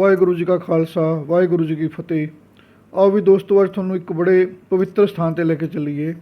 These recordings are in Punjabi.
ਵਾਹਿਗੁਰੂ ਜੀ ਕਾ ਖਾਲਸਾ, ਵਾਹਿਗੁਰੂ ਜੀ ਕੀ ਫਤਿਹ। ਆਓ ਵੀ ਦੋਸਤੋ, ਅੱਜ ਤੁਹਾਨੂੰ ਇੱਕ ਬੜੇ ਪਵਿੱਤਰ ਸਥਾਨ ਤੇ ਲੈ ਕੇ ਚੱਲੀਏ।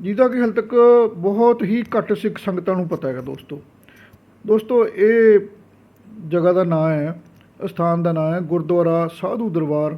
ਜਿਹਦਾ ਕਿ ਹਾਲੇ ਤੱਕ ਬਹੁਤ ਹੀ ਘੱਟ ਸਿੱਖ ਸੰਗਤਾਂ ਨੂੰ ਪਤਾ ਹੈਗਾ ਦੋਸਤੋ। ਦੋਸਤੋ, ਇਹ ਜਗ੍ਹਾ ਦਾ ਨਾਮ ਹੈ, ਸਥਾਨ ਦਾ ਨਾਮ ਹੈ ਗੁਰਦੁਆਰਾ ਸਾਧੂ ਦਰਬਾਰ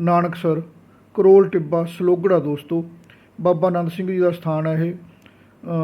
ਨਾਨਕਸਰ ਕਰੋਲ ਟਿੱਬਾ, ਸਲੋਗੜਾ ਦੋਸਤੋ। ਬਾਬਾ ਆਨੰਦ ਸਿੰਘ ਜੀ ਦਾ ਸਥਾਨ ਹੈ ਇਹ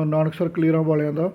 ਨਾਨਕਸਰ ਕਲੇਰਾਂ ਵਾਲਿਆਂ ਦਾ।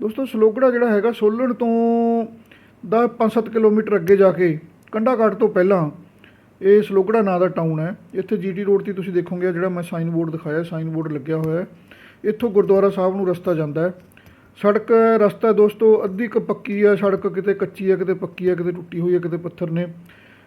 ਦੋਸਤੋ, ਸਲੋਗੜਾ ਜਿਹੜਾ ਹੈਗਾ ਸੋਲਣ ਤੋਂ ਦਾ 5-7 ਕਿਲੋਮੀਟਰ ਅੱਗੇ ਜਾ ਕੇ ਕੰਡਾ ਤੋਂ ਪਹਿਲਾਂ ਇਹ ਸਲੋਗੜਾ ਨਾਂ ਦਾ ਟਾਊਨ ਹੈ। ਇੱਥੇ ਜੀਟੀ ਰੋਡ ਤੇ ਤੁਸੀਂ ਦੇਖੋਗੇ, ਜਿਹੜਾ ਮੈਂ ਸਾਈਨ ਬੋਰਡ ਦਿਖਾਇਆ ਸਾਈਨ ਬੋਰਡ ਲੱਗਿਆ ਹੋਇਆ ਹੈ। ਇੱਥੋਂ ਗੁਰਦੁਆਰਾ ਸਾਹਿਬ ਨੂੰ ਰਸਤਾ ਜਾਂਦਾ ਹੈ। ਸੜਕ ਰਸਤਾ ਦੋਸਤੋ, ਅੱਧੀ ਕੁ ਪੱਕੀ ਹੈ, ਸੜਕ ਕਿਤੇ ਕੱਚੀ ਹੈ, ਕਿਤੇ ਪੱਕੀ ਹੈ, ਕਿਤੇ ਟੁੱਟੀ ਹੋਈ ਹੈ, ਕਿਤੇ ਪੱਥਰ ਨੇ।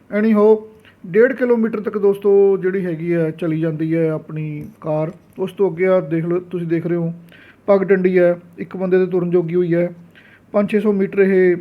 ਐਨੀ ਹੋ ਡੇਢ ਕਿਲੋਮੀਟਰ ਤੱਕ ਦੋਸਤੋ ਜਿਹੜੀ ਹੈਗੀ ਹੈ, ਚਲੀ ਜਾਂਦੀ ਹੈ ਆਪਣੀ ਕਾਰ। ਉਸ ਤੋਂ ਅੱਗੇ ਆ ਦੇਖ ਲਓ, ਤੁਸੀਂ ਦੇਖ ਰਹੇ ਹੋ ਪੱਗ ਡੰਡੀ ਹੈ, ਇੱਕ ਬੰਦੇ ਦੇ ਤੁਰਨ ਜੋਗੀ ਹੋਈ ਹੈ। 5-600 ਮੀਟਰ ਇਹ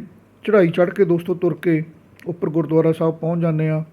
ਚੜ੍ਹਾਈ ਚੜ੍ਹ ਕੇ ਦੋਸਤੋ ਤੁਰ ਕੇ ਉੱਪਰ ਗੁਰਦੁਆਰਾ ਸਾਹਿਬ ਪਹੁੰਚ ਜਾਂਦੇ ਆ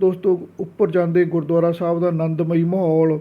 ਦੋਸਤੋ ਉੱਪਰ ਜਾਂਦੇ ਗੁਰਦੁਆਰਾ ਸਾਹਿਬ ਦਾ ਆਨੰਦਮਈ ਮਾਹੌਲ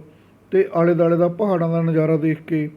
ਤੇ ਆਲੇ ਦਾਲੇ ਦਾ ਪਹਾੜਾਂ ਦਾ ਨਜ਼ਾਰਾ ਦੇਖ ਕੇ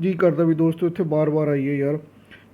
ਜੀ ਕਰਦਾ ਵੀ ਦੋਸਤੋ ਇੱਥੇ ਬਾਰ-ਬਾਰ ਆਈਏ ਯਾਰ।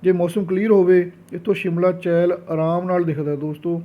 ਜੇ ਮੌਸਮ ਕਲੀਅਰ ਹੋਵੇ, ਇੱਥੋਂ ਸ਼ਿਮਲਾ ਚੈਲ ਆਰਾਮ ਨਾਲ ਦਿਖਦਾ ਦੋਸਤੋ।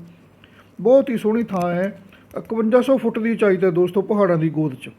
ਬਹੁਤ ਹੀ ਸੋਹਣੀ ਥਾਂ ਹੈ। 5100 ਫੁੱਟ ਦੀ ਉਚਾਈ ਤੇ ਦੋਸਤੋ ਪਹਾੜਾਂ ਦੀ ਗੋਦ 'ਚ।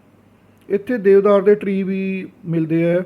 ਇੱਥੇ ਦੇਵਦਾਰ ਦੇ ਟਰੀ ਵੀ ਮਿਲਦੇ ਆ,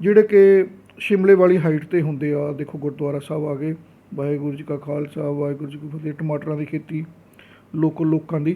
ਜਿਹੜੇ ਕਿ ਸ਼ਿਮਲੇ ਵਾਲੀ ਹਾਈਟ ਤੇ ਹੁੰਦੇ ਆ। ਦੇਖੋ ਗੁਰਦੁਆਰਾ ਸਾਹਿਬ ਆ ਗਏ। ਵਾਹਿਗੁਰੂ ਜੀ ਕਾ ਖਾਲਸਾ, ਵਾਹਿਗੁਰੂ ਜੀ ਕੀ ਫਤਿਹ। ਟਮਾਟਰਾਂ ਦੀ ਖੇਤੀ ਲੋਕਲ ਲੋਕਾਂ ਦੀ।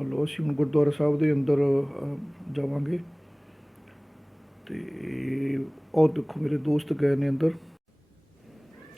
ਹਲੋ ਅਸੀਂ ਹੁਣ ਗੁਰਦੁਆਰਾ ਸਾਹਿਬ ਦੇ ਅੰਦਰ ਜਾਵਾਂਗੇ। ਤੇ ਉਹ ਦੇਖੋ, ਮੇਰੇ ਦੋਸਤ ਗਏ ਨੇ ਅੰਦਰ।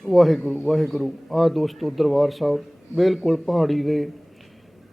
ਵਾਹਿਗੁਰੂ ਵਾਹਿਗੁਰੂ ਆ ਦੋਸਤੋ ਦਰਬਾਰ ਸਾਹਿਬ ਬਿਲਕੁਲ ਪਹਾੜੀ ਦੇ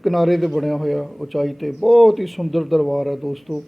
ਕਿਨਾਰੇ ਤੇ ਬਣਿਆ ਹੋਇਆ ਉਚਾਈ ਤੇ। ਬਹੁਤ ਹੀ ਸੁੰਦਰ ਦਰਬਾਰ ਹੈ ਦੋਸਤੋ।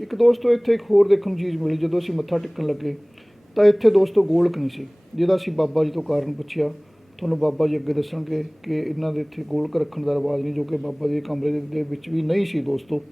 ਇੱਕ ਦੋਸਤੋ, ਇੱਥੇ ਇੱਕ ਹੋਰ ਦੇਖਣ ਨੂੰ ਚੀਜ਼ ਮਿਲੀ, ਜਦੋਂ ਅਸੀਂ ਮੱਥਾ ਟੇਕਣ ਲੱਗੇ। ਤਾਂ ਇੱਥੇ ਦੋਸਤੋ ਗੋਲਕ ਨਹੀਂ ਸੀ, ਜਿਹਦਾ ਅਸੀਂ ਬਾਬਾ ਜੀ ਤੋਂ ਕਾਰਨ ਪੁੱਛਿਆ। ਤੁਹਾਨੂੰ ਬਾਬਾ ਜੀ ਅੱਗੇ ਦੱਸਣਗੇ ਕਿ ਇਹਨਾਂ ਦੇ ਇੱਥੇ ਗੋਲਕ ਰੱਖਣ ਦਾ ਰਿਵਾਜ ਨਹੀਂ, ਜੋ ਕਿ ਬਾਬਾ ਜੀ ਦੇ ਕਮਰੇ ਦੇ- ਵਿੱਚ ਵੀ ਨਹੀਂ ਸੀ ਦੋਸਤੋ।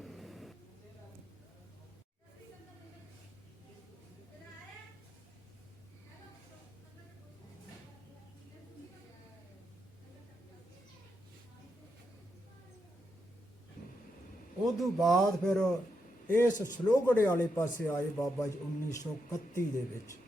ਉਦੋਂ ਬਾਅਦ ਫਿਰ ਇਸ ਸਲੋਗੜੇ ਵਾਲੇ ਪਾਸੇ ਆਏ ਬਾਬਾ ਜੀ 1931 ਦੇ ਵਿੱਚ।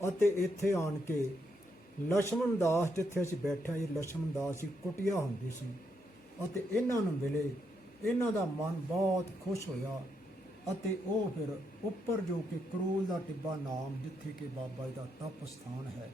ਅਤੇ ਇੱਥੇ ਆਣ ਕੇ ਲక్ష్ਮਣ ਦਾਸ ਜਿੱਥੇ ਅਸੀਂ ਬੈਠਿਆ ਜੀ ਲక్ష్ਮਣ ਦਾਸ ਜੀ ਕੁਟਿਆ ਹੁੰਦੀ ਸੀ। ਅਤੇ ਇਹਨਾਂ ਨੂੰ ਮਿਲੇ, ਇਹਨਾਂ ਦਾ ਮਨ ਬਹੁਤ ਖੁਸ਼ ਹੋਇਆ ਅਤੇ ਉਹ ਫਿਰ ਉੱਪਰ ਜੋ ਕਿ ਕਰੋਲ ਦਾ ਟਿੱਬਾ ਨਾਮ ਜਿੱਥੇ ਕਿ ਬਾਬਾ ਜੀ ਦਾ ਤਪ ਸਥਾਨ ਹੈ,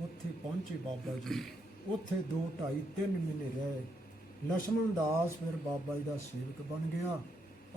ਉੱਥੇ ਪਹੁੰਚੇ ਬਾਬਾ ਜੀ। ਉੱਥੇ 2 2.5 3 ਮਹੀਨੇ ਰਹੇ। ਲక్ష్ਮਣ ਦਾਸ ਫਿਰ ਬਾਬਾ ਜੀ ਦਾ ਸੇਵਕ ਬਣ ਗਿਆ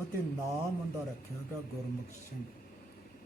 ਅਤੇ ਨਾਮ ਉਹਦਾ ਰੱਖਿਆ ਗਿਆ ਗੁਰਮੁਖ ਸਿੰਘ।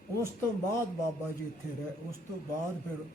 ਉਸ ਤੋਂ ਬਾਅਦ ਬਾਬਾ ਜੀ ਇੱਥੇ ਰਹੇ। ਉਸ ਤੋਂ ਬਾਅਦ ਫਿਰ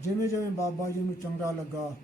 ਜਿਵੇਂ ਜਿਵੇਂ ਬਾਬਾ ਜੀ ਨੂੰ ਚੰਗਾ ਲੱਗਾ,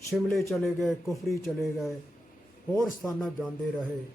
ਸ਼ਿਮਲੇ ਚਲੇ ਗਏ, ਕੁਫਰੀ ਚਲੇ ਗਏ, ਹੋਰ ਸਥਾਨਾਂ ਜਾਂਦੇ ਰਹੇ।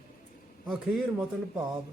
ਅਖੀਰ ਮਤਲਬ ਭਾਵ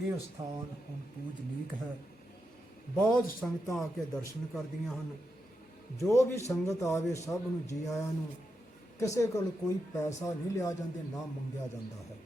ਇਹ ਸਥਾਨ ਹੁਣ ਪੂਜਨੀਕ ਹੈ। ਬਹੁਤ ਸੰਗਤਾਂ ਆ ਕੇ ਦਰਸ਼ਨ ਕਰਦੀਆਂ ਹਨ। ਜੋ ਵੀ ਸੰਗਤ ਆਵੇ ਸਭ ਨੂੰ ਜੀ ਆਇਆਂ ਨੂੰ, ਕਿਸੇ ਕੋਲ ਕੋਈ ਪੈਸਾ ਨਹੀਂ ਲਿਆ ਜਾਂਦੇ, ਨਾ ਮੰਗਿਆ ਜਾਂਦਾ ਹੈ।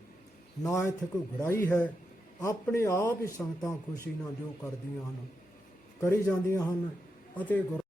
ਨਾ ਇੱਥੇ ਕੋਈ ਗਰਾਈ ਹੈ। ਆਪਣੇ ਆਪ ਹੀ ਸੰਗਤਾਂ ਖੁਸ਼ੀ ਨਾਲ ਜੋ ਕਰਦੀਆਂ ਹਨ ਕਰੀ ਜਾਂਦੀਆਂ ਹਨ ਅਤੇ ਗੁਰ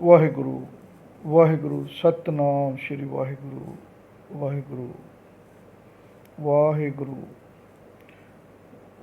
ਵਾਹਿਗੁਰੂ ਵਾਹਿਗੁਰੂ ਸਤਨਾਮ ਸ਼੍ਰੀ ਵਾਹਿਗੁਰੂ ਵਾਹਿਗੁਰੂ ਵਾਹਿਗੁਰੂ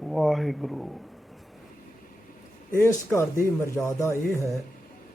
ਵਾਹਿਗੁਰੂ। ਇਸ ਘਰ ਦੀ ਮਰਜ਼ਾਦਾ ਇਹ ਹੈ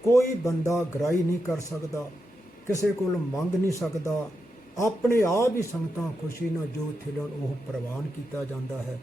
ਕੋਈ ਬੰਦਾ ਗਰਾਈ ਨਹੀਂ ਕਰ ਸਕਦਾ ਕਿਸੇ ਕੋਲ ਮੰਗ ਨਹੀਂ ਸਕਦਾ ਆਪਣੇ ਆਪ ਹੀ ਸੰਗਤਾਂ ਖੁਸ਼ੀ ਨਾਲ ਜੋ ਇੱਥੇ ਲੈਣ ਉਹ ਪ੍ਰਵਾਨ ਕੀਤਾ ਜਾਂਦਾ ਹੈ।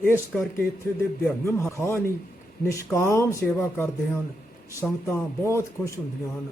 ਇਸ ਕਰਕੇ ਇੱਥੇ ਦੇ ਬਿਹੰਗਮ ਹਖਾ ਨਹੀਂ ਨਿਸ਼ਕਾਮ ਸੇਵਾ ਕਰਦੇ ਹਨ। ਸੰਗਤਾਂ ਬਹੁਤ ਖੁਸ਼ ਹੁੰਦੀਆਂ ਹਨ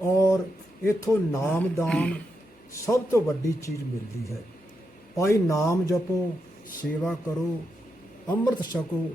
ਔਰ ਇਥੋਂ ਨਾਮਦਾਨ ਸਭ ਤੋਂ ਵੱਡੀ ਚੀਜ਼ ਮਿਲਦੀ ਹੈ। ਭਾਈ ਨਾਮ ਜਪੋ, ਸੇਵਾ ਕਰੋ, ਅੰਮ੍ਰਿਤ ਛਕੋ।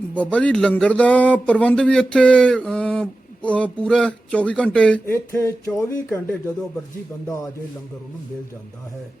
ਬਾਬਾ ਜੀ, ਲੰਗਰ ਦਾ ਪ੍ਰਬੰਧ ਵੀ ਇੱਥੇ ਅਮ, ਪੂਰਾ 24 ਘੰਟੇ? ਇੱਥੇ 24 ਘੰਟੇ ਜਦੋਂ ਮਰਜ਼ੀ ਬੰਦਾ ਆ ਜਾਏ ਲੰਗਰ ਉਹਨੂੰ ਮਿਲ ਜਾਂਦਾ ਹੈ।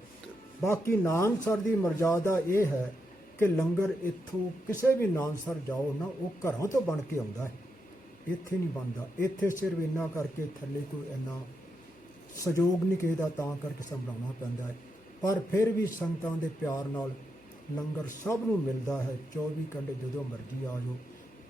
ਬਾਕੀ ਨਾਨਸਰ ਦੀ ਮਰਜ਼ਾਦਾ ਇਹ ਹੈ ਕਿ ਲੰਗਰ ਇੱਥੋਂ ਕਿਸੇ ਵੀ ਨਾਨਸਰ ਜਾਓ ਨਾ ਉਹ ਘਰਾਂ ਤੋਂ ਬਣ ਕੇ ਆਉਂਦਾ ਹੈ। ਇੱਥੇ ਨਹੀਂ ਬਣਦਾ। ਇੱਥੇ ਸਿਰਫ ਇੰਨਾ ਕਰਕੇ ਥੱਲੇ ਕੋਈ ਇੰਨਾ ਸਹਿਯੋਗ ਨਹੀਂ ਕਿਸੇ ਦਾ ਤਾਂ ਕਰਕੇ ਸੰਭਲਾਉਣਾ ਪੈਂਦਾ ਹੈ। ਪਰ ਫਿਰ ਵੀ ਸੰਗਤਾਂ ਦੇ ਪਿਆਰ ਨਾਲ ਲੰਗਰ ਸਭ ਨੂੰ ਮਿਲਦਾ ਹੈ। 24 ਘੰਟੇ ਜਦੋਂ ਮਰਜ਼ੀ ਆ ਜਾਓ।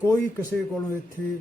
ਕੋਈ ਕਿਸੇ ਕੋਲੋਂ ਇੱਥੇ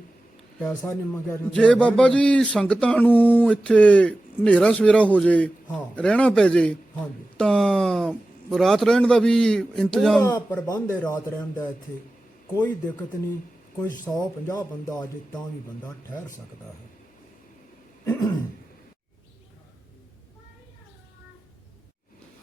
ਪੈਸਾ ਨਹੀਂ ਮੰਗਿਆ ਜਾਂਦਾ। ਜੇ ਬਾਬਾ ਜੀ ਸੰਗਤਾਂ ਨੂੰ ਇੱਥੇ ਹਨੇਰਾ ਸਵੇਰਾ ਹੋ ਜੇ ਹਾਂ। ਰਹਿਣਾ ਪੈ ਜੇ ਹਾਂਜੀ। ਤਾਂ ਰਾਤ ਰਹਿਣ ਦਾ ਵੀ ਇੰਤਜ਼ਾਮ ਪੂਰਾ ਪ੍ਰਬੰਧ ਹੈ ਰਾਤ ਰਹਿਣ ਦਾ ਇੱਥੇ। ਕੋਈ ਦਿੱਕਤ ਨਹੀਂ ਕੋਈ 150 ਬੰਦਾ ਆ ਜੇ ਤਾਂ ਵੀ ਬੰਦਾ ਠਹਿਰ ਸਕਦਾ ਹੈ।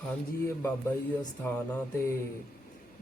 ਹਾਂਜੀ ਇਹ ਬਾਬਾ ਜੀ ਦਾ ਸਥਾਨ ਆ ਤੇ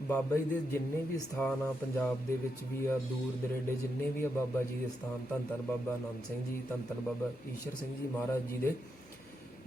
ਬਾਬਾ ਜੀ ਦੇ ਜਿੰਨੇ ਵੀ ਸਥਾਨ ਆ ਪੰਜਾਬ ਦੇ ਵਿੱਚ ਵੀ ਆ, ਦੂਰ ਦਰੇਡੇ ਜਿੰਨੇ ਵੀ ਆ ਬਾਬਾ ਜੀ ਦੇ ਸਥਾਨ ਧੰਨ ਧੰਨ ਬਾਬਾ ਆਨੰਦ ਸਿੰਘ ਜੀ ਧੰਨ ਧੰਨ ਬਾਬਾ ਈਸ਼ਰ ਸਿੰਘ ਜੀ ਮਹਾਰਾਜ ਜੀ ਦੇ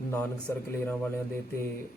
ਨਾਨਕ ਸਰ ਕਲੇਰਾਂ ਵਾਲਿਆਂ ਦੇ ਤੇ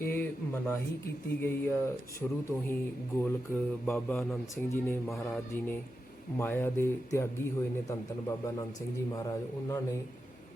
ਇਹ ਮਨਾਹੀ ਕੀਤੀ ਗਈ ਆ। ਸ਼ੁਰੂ ਤੋਂ ਹੀ ਗੋਲਕ ਬਾਬਾ ਆਨੰਦ ਸਿੰਘ ਜੀ ਨੇ, ਮਹਾਰਾਜ ਜੀ ਨੇ ਮਾਇਆ ਦੇ ਤਿਆਗੀ ਹੋਏ ਨੇ ਧੰਨ ਧੰਨ ਬਾਬਾ ਆਨੰਦ ਸਿੰਘ ਜੀ ਮਹਾਰਾਜ, ਉਹਨਾਂ ਨੇ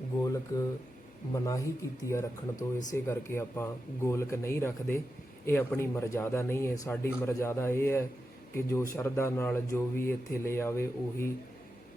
ਗੋਲਕ ਮਨਾਹੀ ਕੀਤੀ ਆ ਰੱਖਣ ਤੋਂ। ਇਸੇ ਕਰਕੇ ਆਪਾਂ ਗੋਲਕ ਨਹੀਂ ਰੱਖਦੇ। ਇਹ ਆਪਣੀ ਮਰਜ਼ਾਦਾ ਨਹੀਂ ਹੈ। ਸਾਡੀ ਮਰਜ਼ਾਦਾ ਇਹ ਹੈ ਕਿ ਜੋ ਸ਼ਰਧਾ ਨਾਲ ਜੋ ਵੀ ਇੱਥੇ ਲੈ ਆਵੇ ਉਹੀ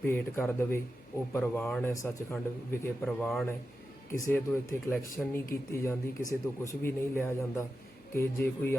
ਭੇਟ ਕਰ ਦਵੇ। ਉਹ ਪ੍ਰਵਾਨ ਹੈ ਸੱਚਖੰਡ ਵਿਖੇ ਪ੍ਰਵਾਨ ਹੈ। ਕਿਸੇ ਤੋਂ ਇੱਥੇ ਕਲੈਕਸ਼ਨ ਨਹੀਂ ਕੀਤੀ ਜਾਂਦੀ ਕਿਸੇ ਤੋਂ ਕੁਝ ਵੀ ਨਹੀਂ ਲਿਆ ਜਾਂਦਾ ਕਿ ਜੇ ਕੋਈ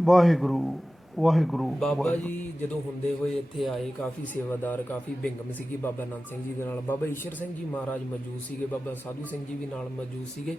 ਵਾਹਿਗੁਰੂ ਵਾਹਿਗੁਰੂ ਬਾਬਾ ਜੀ ਜਦੋਂ ਹੁੰਦੇ ਹੋਏ ਇੱਥੇ ਆਏ ਕਾਫੀ ਸੇਵਾਦਾਰ ਕਾਫੀ ਬਿੰਗਮ ਸੀਗੀ ਬਾਬਾ ਆਨੰਦ ਸਿੰਘ ਜੀ ਦੇ ਨਾਲ। ਬਾਬਾ ਈਸ਼ਰ ਸਿੰਘ ਜੀ ਮਹਾਰਾਜ ਮੌਜੂਦ ਸੀਗੇ ਬਾਬਾ ਸਾਧੂ ਸਿੰਘ ਜੀ ਵੀ ਨਾਲ ਮੌਜੂਦ ਸੀਗੇ।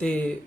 ਤੇ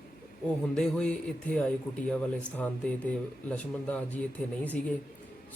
ਉਹ ਹੁੰਦੇ ਹੋਏ ਇੱਥੇ ਆਏ ਕੁਟਿਆ ਵਾਲੇ ਸਥਾਨ ਤੇ ਤੇ ਲక్ష్మణ ਦਾਸ ਜੀ ਇੱਥੇ ਨਹੀਂ ਸੀਗੇ।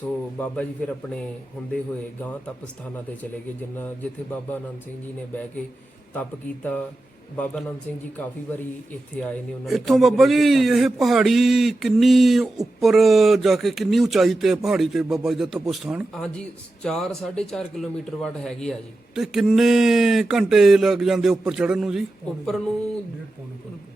ਸੋ ਬਾਬਾ ਜੀ ਫਿਰ ਆਪਣੇ ਹੁੰਦੇ ਹੋਏ ਗਾਂ ਤਪ ਸਥਾਨਾਂ ਤੇ ਚਲੇ ਗਏ ਜਿੰਨਾ ਜਿੱਥੇ ਬਾਬਾ ਅਨੰਦ ਸਿੰਘ ਜੀ ਨੇ ਬਹਿ ਕੇ ਤਪ ਕੀਤਾ। ਬਾਬਾ ਅਨੰਦ ਸਿੰਘ ਜੀ ਕਾਫੀ ਵਾਰੀ ਇੱਥੇ ਆਏ ਨੇ ਉਹਨਾਂ ਨੇ ਇੱਥੋਂ ਬਾਬਾ ਜੀ ਇਹ ਪਹਾੜੀ ਕਿੰਨੀ ਉੱਪਰ ਜਾ ਕੇ ਕਿੰਨੀ ਉਚਾਈ ਤੇ ਪਹਾੜੀ ਤੇ ਬਾਬਾ ਜੀ ਦਾ ਤਪ ਸਥਾਨ? ਹਾਂਜੀ 4 4.5 ਕਿਲੋਮੀਟਰ ਵਾਟ ਹੈਗੀ ਆ ਜੀ। ਤੇ ਕਿੰਨੇ ਘੰਟੇ ਲੱਗ ਜਾਂਦੇ ਉੱਪਰ ਚੜਨ ਨੂੰ ਜੀ? ਉੱਪਰ ਨੂੰ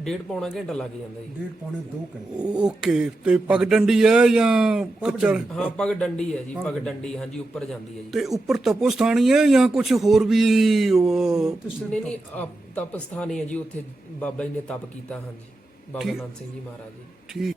ਡੇਢ ਪੌਣਾ ਘੰਟਾ ਲੱਗ ਜਾਂਦਾ ਜੀ। ਡੇਢ ਪੌਣੇ 2 ਘੰਟੇ। ਓਕੇ ਤੇ ਪਗ ਡੰਡੀ ਹੈ ਜਾਂ ਕੱਚਾ? ਹਾਂ ਪਗ ਡੰਡੀ ਹੈ ਜੀ ਪਗ ਡੰਡੀ। ਹਾਂਜੀ ਉੱਪਰ ਜਾਂਦੀ ਹੈ ਜੀ। ਤੇ ਉੱਪਰ ਤਪੋ ਸਥਾਨ ਹੀ ਹੈ ਜਾਂ ਕੁਝ ਹੋਰ ਵੀ ਉਹ, ਨਹੀਂ ਨਹੀਂ ਆਪ ਤਪ ਸਥਾਨ ਹੀ ਹੈ ਜੀ ਉੱਥੇ ਬਾਬਾ ਜੀ ਨੇ ਤਪ ਕੀਤਾ ਹਾਂਜੀ। ਬਾਬਾ ਆਨੰਦ ਸਿੰਘ ਜੀ ਮਹਾਰਾਜ ਜੀ। ਠੀਕ।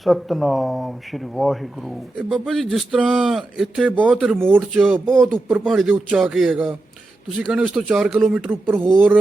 ਸਤਨਾਮ ਸ਼੍ਰੀ ਵਾਹਿਗੁਰੂ। ਇਹ ਬਾਬਾ ਜੀ ਜਿਸ ਤਰ੍ਹਾਂ ਇੱਥੇ ਬਹੁਤ ਰਿਮੋਟ ਚ ਬਹੁਤ ਉੱਪਰ ਪਹਾੜੀ ਦੇ ਉੱਚਾ ਕੇ ਹੈਗਾ। ਤੁਸੀਂ ਕਹਿੰਦੇ ਇਸ ਤੋਂ 4 ਕਿਲੋਮੀਟਰ ਉੱਪਰ ਹੋਰ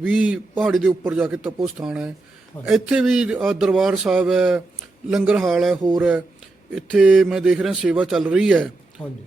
ਵੀ ਪਹਾੜੀ ਦੇ ਉੱਪਰ ਜਾ ਕੇ ਤਪੋ ਸਥਾਨ ਹੈ। ਇੱਥੇ ਵੀ ਦਰਬਾਰ ਸਾਹਿਬ ਹੈ ਲੰਗਰ ਹਾਲ ਹੈ ਹੋਰ ਹੈ। ਇੱਥੇ ਮੈਂ ਦੇਖ ਰਿਹਾ ਸੇਵਾ ਚੱਲ ਰਹੀ ਹੈ।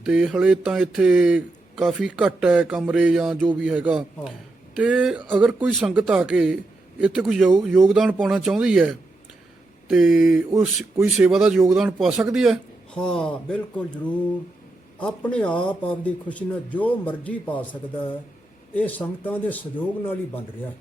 ਤੇ ਹਲੇ ਤਾਂ ਇੱਥੇ ਕਾਫੀ ਘੱਟ ਹੈ ਕਮਰੇ ਜਾਂ ਜੋ ਵੀ ਹੈਗਾ। ਤੇ ਅਗਰ ਕੋਈ ਸੰਗਤ ਆ ਕੇ ਇੱਥੇ ਕੋਈ ਯੋਗਦਾਨ ਪਾਉਣਾ ਚਾਹੁੰਦੀ ਹੈ ਤੇ ਉਹ ਕੋਈ ਸੇਵਾ ਦਾ ਯੋਗਦਾਨ ਪਾ ਸਕਦੀ ਹੈ? ਹਾਂ ਬਿਲਕੁਲ ਜ਼ਰੂਰ। ਆਪਣੇ ਆਪ ਆਪਦੀ ਖੁਸ਼ੀ ਨਾਲ ਜੋ ਮਰਜ਼ੀ ਪਾ ਸਕਦਾ ਹੈ ਇਹ ਸੰਗਤਾਂ ਦੇ ਸਹਿਯੋਗ ਨਾਲ ਹੀ ਬਣ ਰਿਹਾ ਹੈ।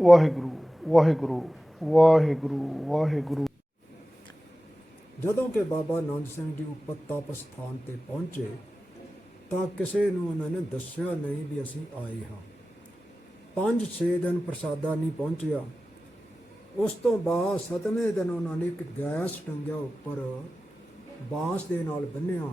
ਵਾਹਿਗੁਰੂ ਵਾਹਿਗੁਰੂ ਵਾਹਿਗੁਰੂ ਵਾਹਿਗੁਰੂ। ਜਦੋਂ ਕਿ ਬਾਬਾ ਆਨੰਦ ਸਿੰਘ ਜੀ ਉੱਪਰ ਤਪ ਸਥਾਨ ਤੇ ਪਹੁੰਚੇ ਤਾਂ ਕਿਸੇ ਨੂੰ ਉਹਨਾਂ ਨੇ ਦੱਸਿਆ ਨਹੀਂ ਵੀ ਅਸੀਂ ਆਏ ਹਾਂ। 5-6 ਦਿਨ ਪ੍ਰਸਾਦਾ ਨਹੀਂ ਪਹੁੰਚਿਆ। ਉਸ ਤੋਂ ਬਾਅਦ ਸਤਵੇਂ ਦਿਨ ਉਹਨਾਂ ਨੇ ਇੱਕ ਗੈਸ ਟੰਗਿਆ ਉੱਪਰ ਬਾਂਸ ਦੇ ਨਾਲ ਬੰਨਿਆ,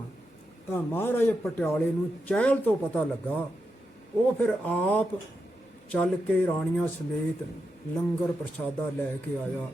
ਤਾਂ ਮਹਾਰਾਜ ਪਟਿਆਲੇ ਨੂੰ ਚਹਿਲ ਤੋਂ ਪਤਾ ਲੱਗਾ। ਉਹ ਫਿਰ ਆਪ ਚੱਲ ਕੇ ਰਾਣੀਆਂ ਸਮੇਤ ਲੰਗਰ ਪ੍ਰਸ਼ਾਦਾ ਲੈ ਕੇ ਆਇਆ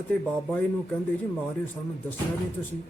ਅਤੇ ਬਾਬਾ ਜੀ ਨੂੰ ਕਹਿੰਦੇ, ਜੀ ਮਹਾਰਾਜ ਸਾਨੂੰ ਦੱਸਿਆ ਨਹੀਂ ਤੁਸੀਂ।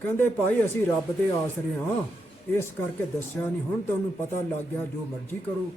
ਕਹਿੰਦੇ, ਭਾਈ ਅਸੀਂ ਰੱਬ ਦੇ ਆਸਰੇ ਹਾਂ। ਇਸ ਕਰਕੇ ਦੱਸਿਆ ਨਹੀਂ। ਹੁਣ ਤੁਹਾਨੂੰ ਪਤਾ ਲੱਗ ਗਿਆ ਜੋ ਮਰਜ਼ੀ ਕਰੋ।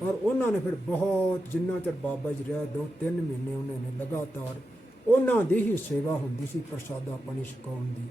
ਪਰ ਉਹਨਾਂ ਨੇ ਫਿਰ ਬਹੁਤ ਜਿੰਨਾ ਚਿਰ ਬਾਬਾ ਜੀ ਰਿਹਾ, ਦੋ ਤਿੰਨ ਮਹੀਨੇ ਉਹਨਾਂ ਨੇ ਲਗਾਤਾਰ ਉਹਨਾਂ ਦੀ ਹੀ ਸੇਵਾ ਹੁੰਦੀ ਸੀ ਪ੍ਰਸ਼ਾਦਾ ਪਾਣੀ ਛਕਾਉਣ ਦੀ।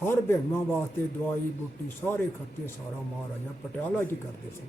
ਹਰ ਬਹਿਮਾਂ ਵਾਸਤੇ ਦਵਾਈ, ਬੂਟੀ ਸਾਰੇ ਖਰਚੇ ਸਾਰਾ ਮਹਾਰਾਜਾ ਪਟਿਆਲਾ ਜੀ ਕਰਦੇ ਸੀ।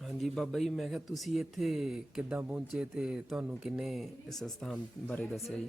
ਹਾਂਜੀ ਬਾਬਾ ਜੀ, ਮੈਂ ਕਿਹਾ ਤੁਸੀਂ ਇੱਥੇ ਕਿੱਦਾਂ ਪਹੁੰਚੇ ਤੇ ਤੁਹਾਨੂੰ ਕਿੰਨੇ ਇਸ ਸਥਾਨ ਬਾਰੇ ਦੱਸਿਆ ਜੀ?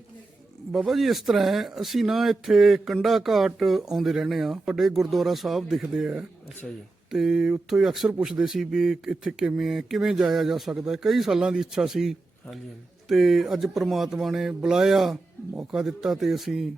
ਬਾਬਾ ਜੀ ਇਸ ਤਰ੍ਹਾਂ ਹੈ ਅਸੀਂ ਨਾ ਇੱਥੇ ਕੰਡਾ ਘਾਟ ਆਉਂਦੇ ਰਹਿੰਦੇ ਆ ਵੱਡੇ ਗੁਰਦੁਆਰਾ ਸਾਹਿਬ ਦਿਖਦੇ ਆ। ਅੱਛਾ ਜੀ। ਤੇ ਉੱਥੋਂ ਹੀ ਅਕਸਰ ਪੁੱਛਦੇ ਸੀ ਵੀ ਇੱਥੇ ਕਿਵੇਂ ਹੈ ਕਿਵੇਂ ਜਾਇਆ ਜਾ ਸਕਦਾ ਹੈ। ਕਈ ਸਾਲਾਂ ਦੀ ਇੱਛਾ ਸੀ। ਹਾਂਜੀ ਤੇ ਅੱਜ ਪ੍ਰਮਾਤਮਾ ਨੇ ਬੁਲਾਇਆ ਮੌਕਾ ਦਿੱਤਾ ਤੇ ਅਸੀਂ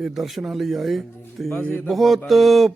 ਇਹ ਦਰਸ਼ਨਾਂ ਲਈ ਆਏ। ਤੇ ਬਹੁਤ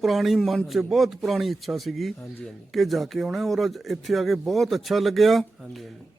ਪੁਰਾਣੀ ਮਨ 'ਚ ਬਹੁਤ ਪੁਰਾਣੀ ਇੱਛਾ ਸੀਗੀ ਕਿ ਜਾ ਕੇ ਆਉਣਾ ਔਰ ਇੱਥੇ ਆ ਕੇ ਬਹੁਤ ਅੱਛਾ ਲੱਗਿਆ।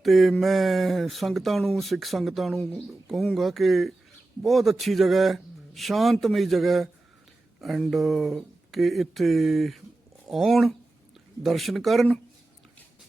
ਤੇ ਮੈਂ ਸੰਗਤਾਂ ਨੂੰ ਸਿੱਖ ਸੰਗਤਾਂ ਨੂੰ ਕਹੂੰਗਾ ਕਿ ਬਹੁਤ ਅੱਛੀ ਜਗ੍ਹਾ ਹੈ ਸ਼ਾਂਤਮਈ ਜਗ੍ਹਾ ਹੈ। ਐਂਡ ਕਿ ਇੱਥੇ ਆਉਣ ਦਰਸ਼ਨ ਕਰਨ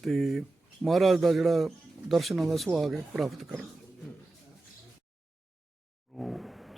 ਤੇ ਮਹਾਰਾਜ ਦਾ ਜਿਹੜਾ ਦਰਸ਼ਨਾਂ ਦਾ ਸੁਹਾਗ ਹੈ ਪ੍ਰਾਪਤ ਕਰਨ।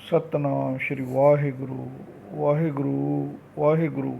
ਸਤਨਾਮ ਸ਼੍ਰੀ ਵਾਹਿਗੁਰੂ ਵਾਹਿਗੁਰੂ ਵਾਹਿਗੁਰੂ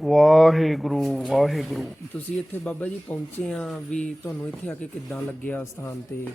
ਵਾਹਿਗੁਰੂ ਵਾਹਿਗੁਰੂ। ਤੁਸੀਂ ਇੱਥੇ ਬਾਬਾ ਜੀ ਪਹੁੰਚੇ ਆ ਵੀ ਤੁਹਾਨੂੰ ਇੱਥੇ ਆ ਕੇ ਕਿੱਦਾਂ ਲੱਗਿਆ ਸਥਾਨ ਤੇ?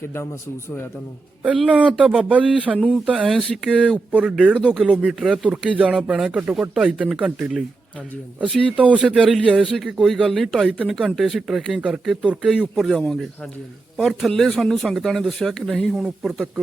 ਕਿੱਦਾਂ ਮਹਿਸੂਸ ਹੋਇਆ ਤੁਹਾਨੂੰ? ਪਹਿਲਾਂ ਤਾਂ ਬਾਬਾ ਜੀ ਸਾਨੂੰ ਤਾਂ ਐ ਸੀ ਕਿ ਉੱਪਰ 1.5 2 ਕਿਲੋਮੀਟਰ ਹੈ ਤੁਰ ਕੇ ਹੀ ਜਾਣਾ ਪੈਣਾ ਘੱਟੋ ਘੱਟ 2.5 3 ਘੰਟੇ ਲਈ। ਹਾਂਜੀ ਹਾਂਜੀ। ਅਸੀਂ ਤਾਂ ਉਸੇ ਤਿਆਰੀ ਲਈ ਆਏ ਸੀ ਕਿ ਕੋਈ ਗੱਲ ਨਹੀਂ 2.5-3 ਘੰਟੇ ਅਸੀਂ ਟਰੈਕਿੰਗ ਕਰਕੇ ਤੁਰ ਕੇ ਹੀ ਉੱਪਰ ਜਾਵਾਂਗੇ। ਹਾਂਜੀ ਹਾਂਜੀ। ਪਰ ਥੱਲੇ ਸਾਨੂੰ ਸੰਗਤਾਂ ਨੇ ਦੱਸਿਆ ਕਿ ਨਹੀਂ ਹੁਣ ਉੱਪਰ ਤੱਕ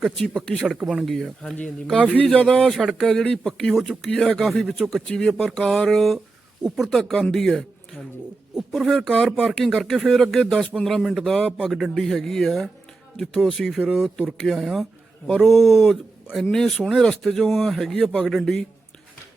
ਕੱਚੀ ਪੱਕੀ ਸੜਕ ਬਣ ਗਈ ਹੈ। ਹਾਂਜੀ ਹਾਂਜੀ ਕਾਫੀ ਜ਼ਿਆਦਾ ਸੜਕ ਹੈ ਜਿਹੜੀ ਪੱਕੀ ਹੋ ਚੁੱਕੀ ਹੈ ਕਾਫੀ ਵਿੱਚੋਂ ਕੱਚੀ ਵੀ ਹੈ ਪਰ ਕਾਰ ਉੱਪਰ ਤੱਕ ਆਂਦੀ ਹੈ। ਉੱਪਰ ਫਿਰ ਕਾਰ ਪਾਰਕਿੰਗ ਕਰਕੇ ਫਿਰ ਅੱਗੇ 10-15 ਮਿੰਟ ਦਾ ਪੱਗ ਡੰਡੀ ਹੈਗੀ ਹੈ ਜਿੱਥੋਂ ਅਸੀਂ ਫਿਰ ਤੁਰ ਕੇ ਆਇਆ ਪਰ ਉਹ ਇੰਨੇ ਸੋਹਣੇ ਰਸਤੇ 'ਚੋਂ ਹੈਗੀ ਆ ਪੱਗ ਡੰਡੀ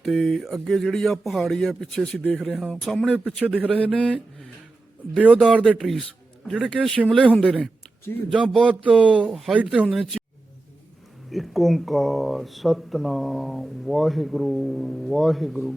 ਤੇ ਅੱਗੇ ਜਿਹੜੀ ਆ ਪਹਾੜੀ ਆ ਪਿੱਛੇ ਅਸੀਂ ਦੇਖ ਰਹੇ ਹਾਂ। ਸਾਹਮਣੇ ਪਿੱਛੇ ਦਿਖ ਰਹੇ ਨੇ ਦੇਵਦਾਰ ਦੇ ਟਰੀਜ਼ ਜਿਹੜੇ ਕਿ ਸ਼ਿਮਲੇ ਹੁੰਦੇ ਨੇ ਜਾਂ ਬਹੁਤ ਹਾਈਟ ਤੇ ਹੁੰਦੇ ਨੇ। ਇੱਕ ਓੰਕਾਰ ਸਤਨਾਮ ਵਾਹਿਗੁਰੂ ਵਾਹਿਗੁਰੂ।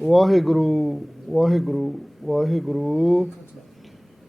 ਵਾਹਿਗੁਰੂ ਵਾਹਿਗੁਰੂ ਵਾਹਿਗੁਰੂ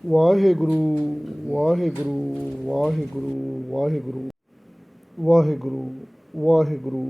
ਵਾਹਿਗੁਰੂ ਵਾਹਿਗੁਰੂ ਵਾਹਿਗੁਰੂ ਵਾਹਿਗੁਰੂ ਵਾਹਿਗੁਰੂ ਵਾਹਿਗੁਰੂ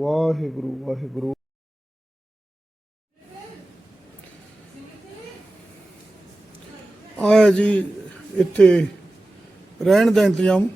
ਵਾਹਿਗੁਰੂ ਵਾਹਿਗੁਰੂ ਆਇਆ ਜੀ ਇੱਥੇ ਰਹਿਣ ਦਾ ਇੰਤਜ਼ਾਮ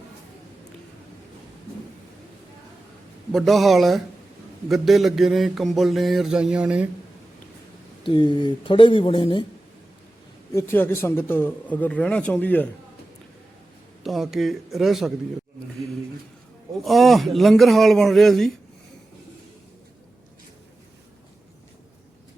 ਵੱਡਾ ਹਾਲ ਹੈ ਗੱਦੇ ਲੱਗੇ ਨੇ ਕੰਬਲ ਨੇ ਰਜਾਈਆਂ ਨੇ ਤੇ ਥੜੇ ਵੀ ਬਣੇ ਨੇ। ਇੱਥੇ ਆ ਕੇ ਸੰਗਤ ਅਗਰ ਰਹਿਣਾ ਚਾਹੁੰਦੀ ਹੈ ਤਾਂ ਕਿ ਰਹਿ ਸਕਦੀ ਹੈ। ਆ ਲੰਗਰ ਹਾਲ ਬਣ ਰਿਹਾ ਜੀ।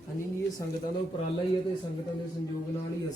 ਹਾਂਜੀ ਇਹ ਸੰਗਤਾਂ ਦਾ ਉਪਰਾਲਾ ਹੀ ਹੈ ਤੇ ਸੰਗਤਾਂ ਦੇ ਸੰਯੋਗ ਨਾਲ ਹੀ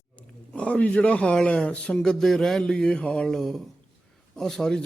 ਆ ਵੀ ਜਿਹੜਾ ਹਾਲ ਹੈ ਸੰਗਤ ਦੇ ਰਹਿਣ ਲਈ ਇਹ ਹਾਲ ਆ ਸਾਰੀ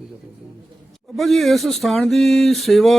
ਬਾਬਾ ਜੀ ਇਸ ਸਥਾਨ ਦੀ ਸੇਵਾ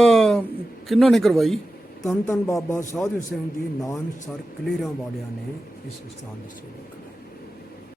ਕਿਹਨਾਂ ਨੇ ਕਰਵਾਈ? ਤਨ ਤਨ ਬਾਬਾ ਸਾਧੂ ਸਿੰਘ ਜੀ ਨਾਨਕਸਰ ਕਲੇਰਾਂ ਵਾਲਿਆਂ ਨੇ ਇਸ ਸਥਾਨ ਦੀ ਸੇਵਾ ਕਰਾਈ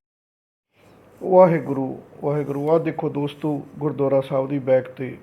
ਵਾਹਿਗੁਰੂ ਵਾਹਿਗੁਰੂ। ਆ ਦੇਖੋ ਦੋਸਤੋ ਗੁਰਦੁਆਰਾ ਸਾਹਿਬ ਦੀ ਬੈਕ ਤੇ।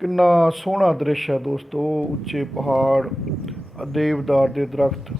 ਕਿੰਨਾ ਸੋਹਣਾ ਦ੍ਰਿਸ਼ ਹੈ ਦੋਸਤੋ ਉੱਚੇ ਪਹਾੜ ਦੇਵਦਾਰ ਦੇ ਦਰਖਤ।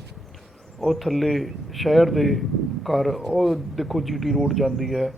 ਉਹ ਥੱਲੇ ਸ਼ਹਿਰ ਦੇ ਘਰ ਉਹ ਦੇਖੋ ਜੀਟੀ ਰੋਡ ਜਾਂਦੀ ਹੈ।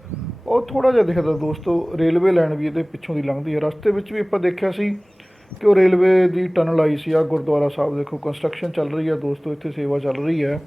ਉਹ ਥੋੜਾ ਜਿਹਾ ਦਿਖਦਾ ਦੋਸਤੋ, ਰੇਲਵੇ ਲਾਈਨ ਵੀ ਇਹਦੇ ਪਿੱਛੋਂ ਦੀ ਲੰਘਦੀ ਹੈ। ਰਸਤੇ ਵਿੱਚ ਵੀ ਆਪਾਂ ਦੇਖਿਆ ਸੀ ਕਿ ਉਹ ਰੇਲਵੇ ਦੀ ਟਨਲ ਆਈ ਸੀ। ਆ ਗੁਰਦੁਆਰਾ ਸਾਹਿਬ ਦੇਖੋ ਕੰਸਟਰਕਸ਼ਨ ਚੱਲ ਰਹੀ ਹੈ ਦੋਸਤੋ, ਇੱਥੇ ਸੇਵਾ ਚੱਲ ਰਹੀ ਹੈ।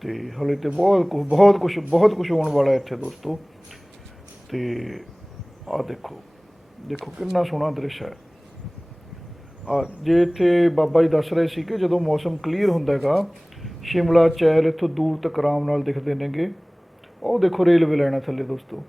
ਤੇ ਹਲੇ ਤੇ ਬਹੁਤ ਕੁ- ਬਹੁਤ ਕੁਝ ਬਹੁਤ ਕੁਝ ਹੋਣ ਵਾਲਾ ਇੱਥੇ ਦੋਸਤੋ। ਤੇ ਆ ਦੇਖੋ ਦੇਖੋ ਕਿੰਨਾ ਸੋਹਣਾ ਦ੍ਰਿਸ਼ ਹੈ। ਆ ਜੇ ਇੱਥੇ ਬਾਬਾ ਜੀ ਦੱਸ ਰਹੇ ਸੀ ਕਿ ਜਦੋਂ ਮੌਸਮ ਕਲੀਅਰ ਹੁੰਦਾ ਹੈਗਾ, ਸ਼ਿਮਲਾ ਚੈਲ ਇੱਥੋਂ ਦੂਰ ਤੱਕ ਆਰਾਮ ਨਾਲ ਦਿਖਦੇ ਨੇਗੇ। ਉਹ ਦੇਖੋ ਰੇਲਵੇ ਲਾਈਨਾਂ ਥੱਲੇ ਦੋਸਤੋ।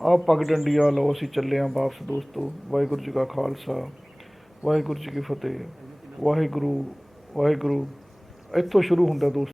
ਆ ਪੱਗ ਡੰਡੀਆਂ ਲਓ, ਅਸੀਂ ਚੱਲੇ ਆਂ ਵਾਪਸ ਦੋਸਤੋ। ਵਾਹਿਗੁਰੂ ਜੀ ਕਾ ਖਾਲਸਾ, ਵਾਹਿਗੁਰੂ ਜੀ ਕੀ ਫਤਿਹ, ਵਾਹਿਗੁਰੂ ਵਾਹਿਗੁਰੂ। ਇੱਥੋਂ ਸ਼ੁਰੂ ਹੁੰਦਾ ਦੋਸਤੋ।